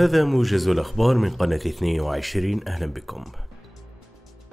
هذا موجز الأخبار من قناة 22 أهلا بكم.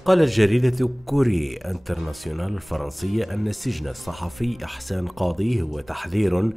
قالت جريدة كوري انترناسيونال الفرنسية أن السجن الصحفي إحسان قاضي هو تحذير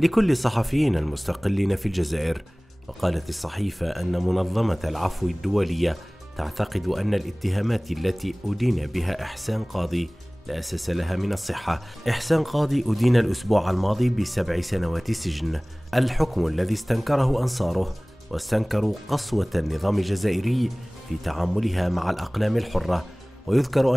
لكل الصحفيين المستقلين في الجزائر. وقالت الصحيفة أن منظمة العفو الدولية تعتقد أن الاتهامات التي أدين بها إحسان قاضي لا أساس لها من الصحة. إحسان قاضي أدين الأسبوع الماضي بسبع سنوات سجن. الحكم الذي استنكره أنصاره واستنكروا قسوة النظام الجزائري في تعاملها مع الأقلام الحرة ويذكر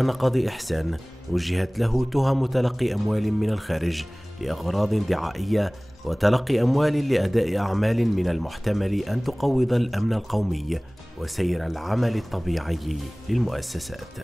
أن قاضي إحسان وجهت له تهم تلقي أموال من الخارج لأغراض دعائية وتلقي أموال لأداء أعمال من المحتمل أن تقوض الأمن القومي وسير العمل الطبيعي للمؤسسات.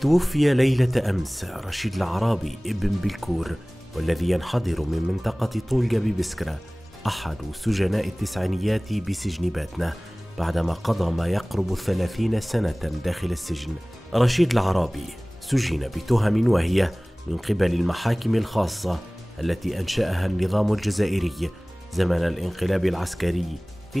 توفي ليلة أمس رشيد العرابي ابن بالكور والذي ينحدر من منطقة طولجا ببسكرة أحد سجناء التسعينيات بسجن باتنا بعدما قضى ما يقرب الثلاثين سنة داخل السجن. رشيد العرابي سجن بتهم وهي من قبل المحاكم الخاصة التي أنشأها النظام الجزائري زمن الانقلاب العسكري في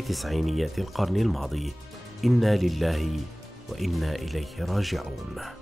تسعينيات القرن الماضي. إنا لله وإنا إليه راجعون.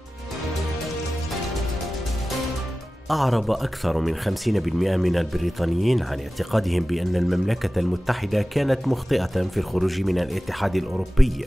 أعرب أكثر من 50% من البريطانيين عن اعتقادهم بأن المملكة المتحدة كانت مخطئة في الخروج من الاتحاد الأوروبي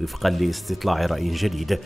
وفقا لاستطلاع رأي جديد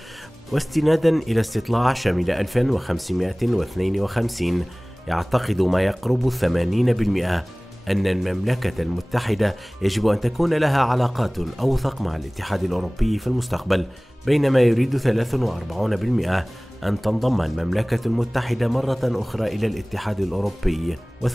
واستنادا إلى استطلاع شمل 1552 يعتقد ما يقرب 80% أن المملكة المتحدة يجب أن تكون لها علاقات أوثق مع الاتحاد الأوروبي في المستقبل. بينما يريد 43% أن تنضم المملكة المتحدة مرة أخرى إلى الاتحاد الأوروبي و13%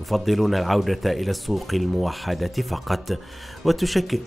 يفضلون العودة إلى السوق الموحدة فقط. وتشكل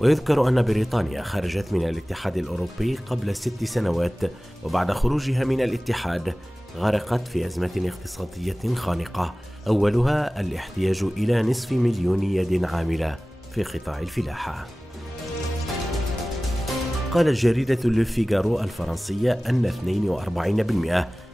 ويذكر أن بريطانيا خرجت من الاتحاد الأوروبي قبل ست سنوات وبعد خروجها من الاتحاد غرقت في أزمة اقتصادية خانقة. أولها الاحتياج إلى نصف مليون يد عاملة في قطاع الفلاحة. قالت جريدة لوفيغارو الفرنسية أن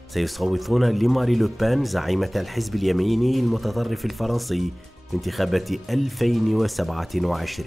42% سيصوتون لمارين لوبان زعيمة الحزب اليميني المتطرف الفرنسي في انتخابات 2027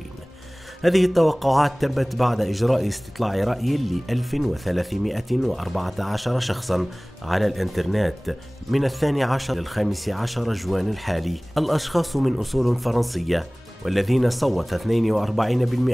هذه التوقعات تمت بعد إجراء استطلاع رأي ل 1314 شخصا على الإنترنت من الثاني عشر للخامس عشر جوان الحالي. الأشخاص من أصول فرنسية والذين صوت 42%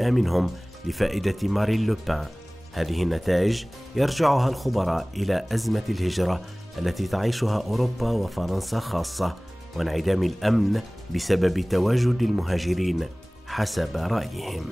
منهم لفائدة مارين لوبان هذه النتائج يرجعها الخبراء إلى أزمة الهجرة التي تعيشها أوروبا وفرنسا خاصة وانعدام الأمن بسبب تواجد المهاجرين حسب رأيهم.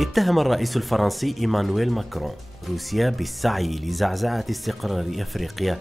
اتهم الرئيس الفرنسي إيمانويل ماكرون روسيا بالسعي لزعزعة استقرار أفريقيا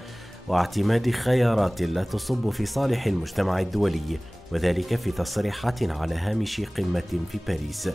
واعتماد خيارات لا تصب في صالح المجتمع الدولي وذلك في تصريحات على هامش قمة في باريس.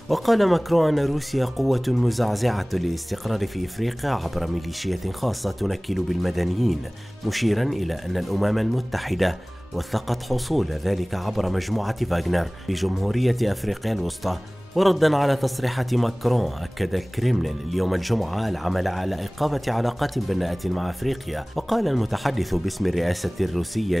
وقال ماكرون أن روسيا قوة مزعزعة للاستقرار في إفريقيا عبر ميليشيات خاصة تنكل بالمدنيين مشيرا إلى أن الأمم المتحدة وثقت حصول ذلك عبر مجموعة فاغنر في جمهورية أفريقيا الوسطى وردا على تصريحات ماكرون أكد الكريملين اليوم الجمعة العمل على إقامة علاقات بناءة مع أفريقيا وقال المتحدث باسم الرئاسة الروسية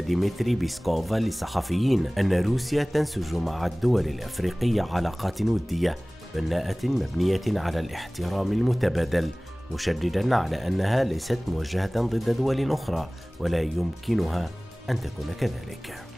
ديمتري بيسكوف للصحفيين أن روسيا تنسج مع الدول الأفريقية علاقات ودية بناءة مبنية على الاحترام المتبادل مشددا على أنها ليست موجهة ضد دول أخرى ولا يمكنها أن تكون كذلك.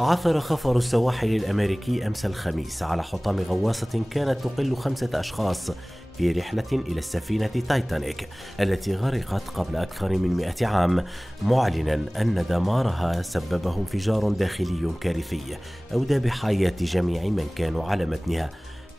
عثر خفر السواحل الأمريكي أمس الخميس على حطام غواصة كانت تقل خمسة أشخاص في رحلة إلى السفينة تايتانيك التي غرقت قبل أكثر من مئة عام معلنا أن دمارها سببه انفجار داخلي كارثي أودى بحياة جميع من كانوا على متنها.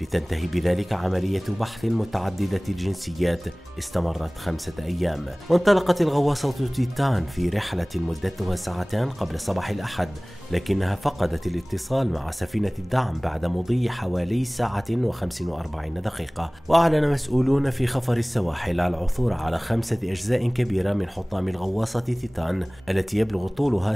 لتنتهي بذلك عملية بحث متعددة الجنسيات استمرت خمسة أيام. وانطلقت الغواصة تيتان في رحلة مدتها ساعتان قبل صباح الأحد لكنها فقدت الاتصال مع سفينة الدعم بعد مضي حوالي ساعة وخمس وأربعين دقيقة. وأعلن مسؤولون في خفر السواحل العثور على خمسة أجزاء كبيرة من حطام الغواصة تيتان التي يبلغ طولها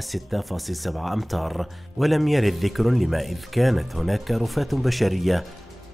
6.7 أمتار. ولم يرد ذكر لما إذ كانت هناك رفات بشرية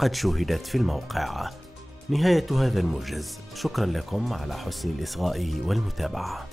قد شوهدت في الموقع. نهاية هذا الموجز شكرا لكم على حسن الإصغاء والمتابعة.